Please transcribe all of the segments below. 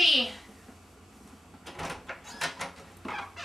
Jesse.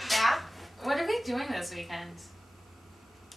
Yeah? What are we doing this weekend?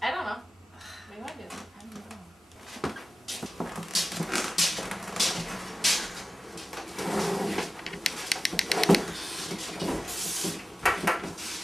I don't know. Maybe I do. I don't know.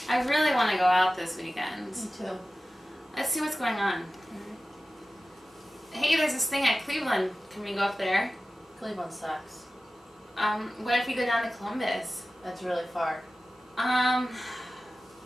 I really want to go out this weekend. Me too. Let's see what's going on. Mm-hmm. Hey, there's this thing at Cleveland. Can we go up there? Cleveland sucks. Um, what if we go down to Columbus? That's really far. Um,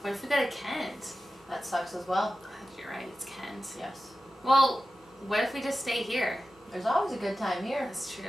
what if we go to Kent? That sucks as well. You're right, it's Kent. Yes. Well, what if we just stay here? There's always a good time here. That's true.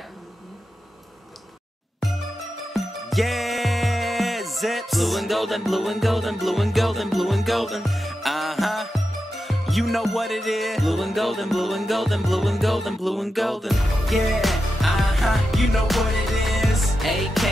Yeah, zips. Blue and golden, blue and golden, blue and golden, blue and golden. Uh huh. You know what it is. Blue and golden, blue and golden, blue and golden, blue and golden. Yeah, huh. You know what it is. AK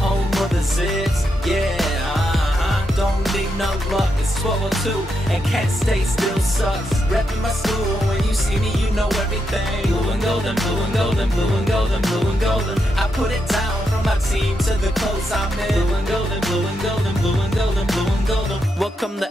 home of the zips. Yeah, uh huh. Don't need no luck. It's 1202 and Kent State still sucks. Repping my school. When you see me, you know everything. Blue and golden, blue and golden, blue and golden, blue and golden. I put it down from my team to the clothes I'm in. Blue and golden, blue and golden, blue and golden, blue and golden. Welcome to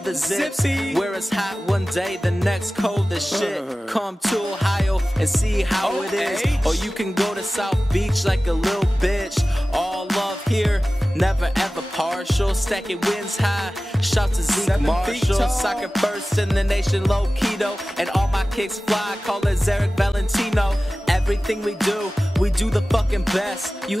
home of the zips. Where it's hot one day, the next cold as shit. Come to Ohio and see how it is. Or you can go to South Beach like a little bitch. All love here. Never ever partial, stacking wins high. Shout to Zeke Marshall, soccer first in the nation, low keto, and all my kicks fly. Call it Zarek Valentino. Everything we do, we do the fucking best. You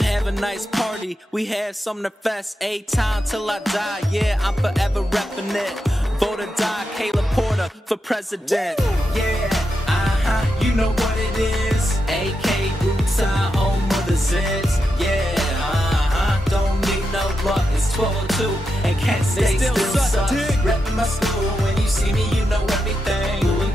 have a nice party, we have some to fest. A time till I die, yeah, I'm forever repping it. Vote or die, Kayla Porter for president. Yeah, uh huh, you know what it is. AK Bruton, home of the Zeds. Yeah, uh huh, don't need no luck. It's 1202 and Kent State still, still sucks. Repping my school, when you see me, you know everything. Blue and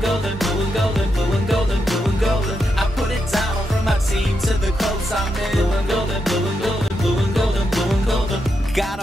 golden, blue and golden, blue and golden, blue and golden. I put it down from my team to the clothes I'm in. Blue and golden, blue and golden, blue and golden, blue and golden. Got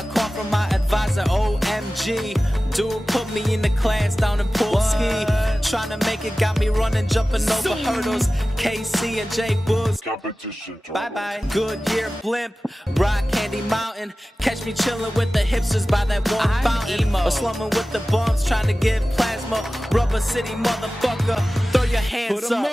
OMG. Dude put me in the class down in Polsky. Trying to make it, got me running, jumping over hurdles. KC and J Boogs. competition Bye bye. Goodyear blimp, rock candy mountain. Catch me chilling with the hipsters by that one fountain. Or slumming with the bums, trying to get plasma. Rubber City motherfucker, throw your hands up.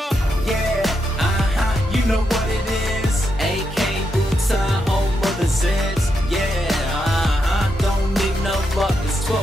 Yeah, uh huh, you know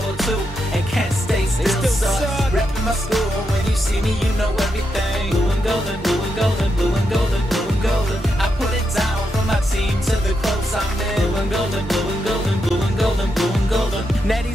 102 and can't stay still, still suck. Rapping my school, but when you see me, you know everything.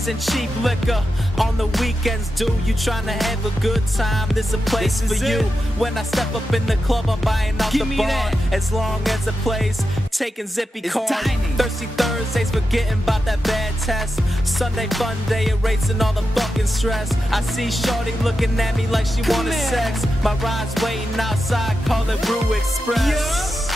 And cheap liquor on the weekends, dude. You trying to have a good time? This a place for you. When I step up in the club, I'm buying off the bar. As long as it plays, taking zippy cards. Thirsty Thursdays, forgetting about that bad test. Sunday fun day, erasing all the fucking stress. I see Shorty looking at me like she wanted sex. My ride's waiting outside, call it Roo Express.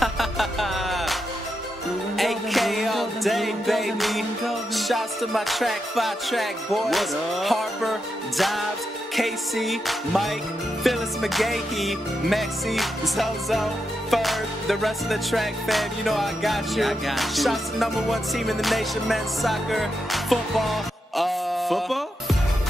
AK all day, baby. Shouts to my track five track boys. Harper, Dobbs, Casey, Mike, Phyllis McGahee, Maxie, Zozo, Ferg, the rest of the track fam. You know I got you. Yeah, I got you. Shouts to number one team in the nation, men's soccer, football. Uh, Football?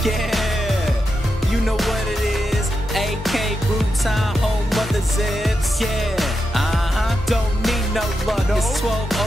yeah, you know what it is. AK Bruton, home of the Zips. Yeah, uh huh. Don't need no luck. It's 1202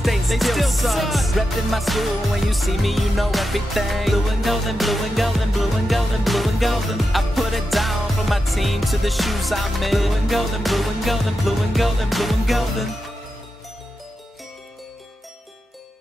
and Kent State still, still sucks. suck. Repping my school when you see me, you know everything. Blue and golden, blue and golden, blue and golden, blue and golden. I put it down from my team to the shoes I'm in. Blue and golden, blue and golden, blue and golden, blue and golden.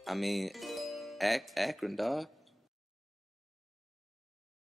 I mean, Ak- Akron, dog.